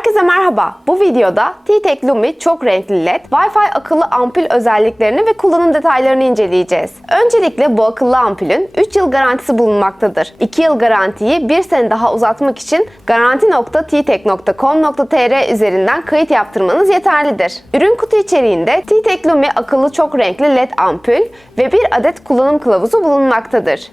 Herkese merhaba. Bu videoda T-Tek Lumi çok renkli LED, Wi-Fi akıllı ampul özelliklerini ve kullanım detaylarını inceleyeceğiz. Öncelikle bu akıllı ampulün 3 yıl garantisi bulunmaktadır. 2 yıl garantiyi 1 sene daha uzatmak için garanti.ttek.com.tr üzerinden kayıt yaptırmanız yeterlidir. Ürün kutu içeriğinde T-Tek Lumi akıllı çok renkli LED ampul ve bir adet kullanım kılavuzu bulunmaktadır.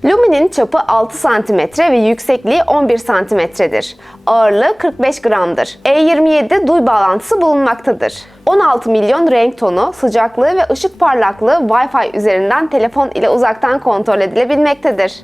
Lumi'nin çapı 6 cm ve yüksekliği 11 cm'dir. Ağırlığı 45 gramdır. E27'de duy bağlantısı bulunmaktadır. 16 milyon renk tonu, sıcaklığı ve ışık parlaklığı Wi-Fi üzerinden telefon ile uzaktan kontrol edilebilmektedir.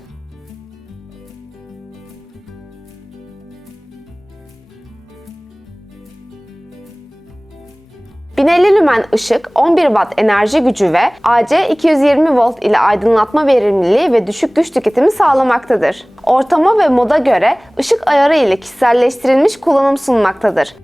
1050 lümen ışık, 11 watt enerji gücü ve AC 220 volt ile aydınlatma verimliliği ve düşük güç tüketimi sağlamaktadır. Ortama ve moda göre ışık ayarı ile kişiselleştirilmiş kullanım sunmaktadır.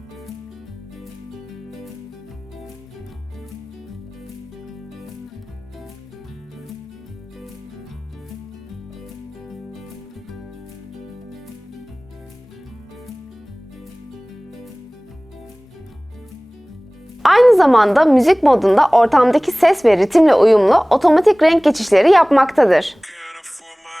Aynı zamanda müzik modunda ortamdaki ses ve ritimle uyumlu otomatik renk geçişleri yapmaktadır. Can't afford my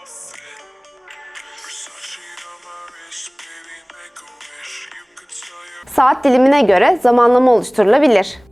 outfit. Versace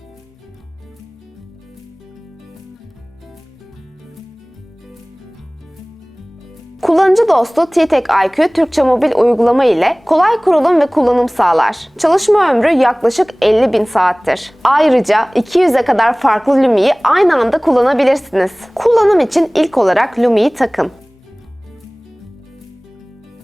Kullanıcı dostu T-Tek IQ Türkçe mobil uygulama ile kolay kurulum ve kullanım sağlar. Çalışma ömrü yaklaşık 50 bin saattir. Ayrıca 200'e kadar farklı Lumi'yi aynı anda kullanabilirsiniz. Kullanım için ilk olarak Lumi'yi takın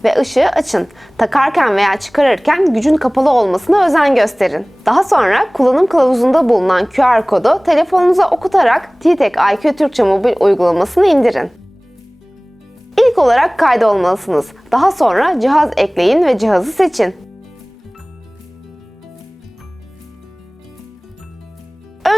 ve ışığı açın. Takarken veya çıkarırken gücün kapalı olmasına özen gösterin. Daha sonra kullanım kılavuzunda bulunan QR kodu telefonunuza okutarak T-Tek IQ Türkçe mobil uygulamasını indirin. İlk olarak kaydolmalısınız. Daha sonra cihaz ekleyin ve cihazı seçin.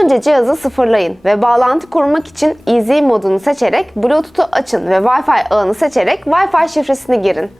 Önce cihazı sıfırlayın ve bağlantı kurmak için Easy modunu seçerek Bluetooth'u açın ve Wi-Fi ağını seçerek Wi-Fi şifresini girin.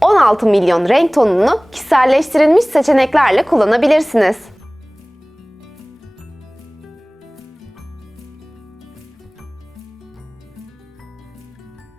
...16 milyon renk tonunu kişiselleştirilmiş seçeneklerle kullanabilirsiniz.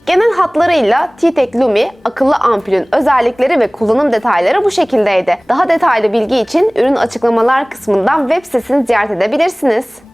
Genel hatlarıyla T-Tek Lumi akıllı ampulün özellikleri ve kullanım detayları bu şekildeydi. Daha detaylı bilgi için ürün açıklamalar kısmından web sitesini ziyaret edebilirsiniz.